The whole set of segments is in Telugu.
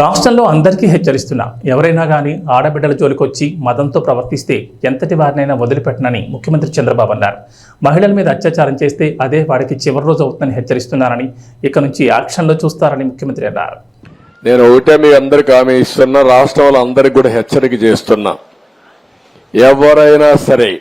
రాష్ట్రంలో అందరికీ హెచ్చరిస్తున్నా ఎవరైనా కానీ ఆడబిడ్డల జోలికొచ్చి మదంతో ప్రవర్తిస్తే ఎంతటి వారినైనా వదిలిపెట్టనని ముఖ్యమంత్రి చంద్రబాబు అన్నారు. మహిళల మీద అత్యాచారం చేస్తే అదే వాడికి చివరి రోజు అవుతుందని హెచ్చరిస్తున్నారని ఇక నుంచి యాక్షన్లో చూస్తారని ముఖ్యమంత్రి అన్నారు. నేను ఒకటే మీ అందరికి హామీ ఇస్తున్నా రాష్ట్రంలో అందరికి కూడా హెచ్చరిక చేస్తున్నా. ఎవరైనా సరే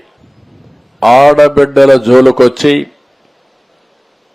ఆడబిడ్డల జోలుకొచ్చి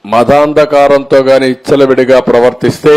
మదాంధకారంతో కానీ ఇచ్చలవిడిగా ప్రవర్తిస్తే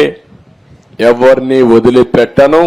ఎవరిని వదిలిపెట్టను?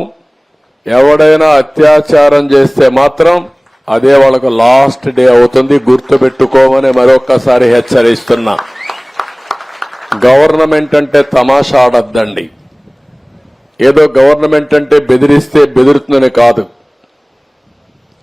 ఎవడైనా అత్యాచారం చేస్తే మాత్రం అదే వాళ్ళకు లాస్ట్ డే అవుతుంది. గుర్తుపెట్టుకోమని మరొక్కసారి హెచ్చరిస్తున్నా. గవర్నమెంట్ అంటే తమాషా ఆడద్దండి. ఏదో గవర్నమెంట్ అంటే బెదిరిస్తే బెదిరుతుందని కాదు.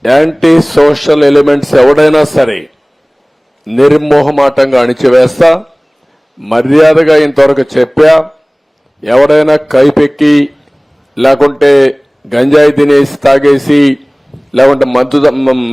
యాంటీ సోషల్ ఎలిమెంట్స్ ఎవడైనా సరే నిర్మోహమాటంగా అణిచివేస్తా మర్యాదగా ఇంతవరకు చెప్పా ఎవడైనా కైపెక్కి లేకుంటే గంజాయి తినేసి తాగేసి లేకుంటే మద్దు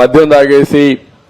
మద్యం తాగేసి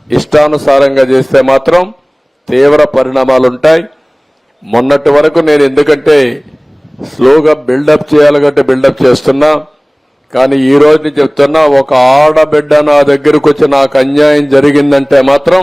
ఇష్టానుసారంగా చేస్తే మాత్రం తీవ్ర పరిణామాలు ఉంటాయి మొన్నటి వరకు నేను ఎందుకంటే స్లోగా బిల్డప్ చేయాలంటే బిల్డప్ చేస్తున్నా. కానీ ఈ రోజు చెప్తున్నా ఒక ఆడబిడ్డ నా దగ్గరకు వచ్చి నాకు అన్యాయం జరిగిందంటే మాత్రం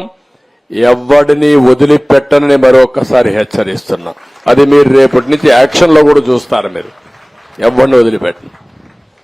ఎవడిని వదిలిపెట్టనని మరొకసారి హెచ్చరిస్తున్నా. అది మీరు రేపటి నుంచి యాక్షన్లో కూడా చూస్తారు మీరు. ఎవరిని వదిలిపెట్టండి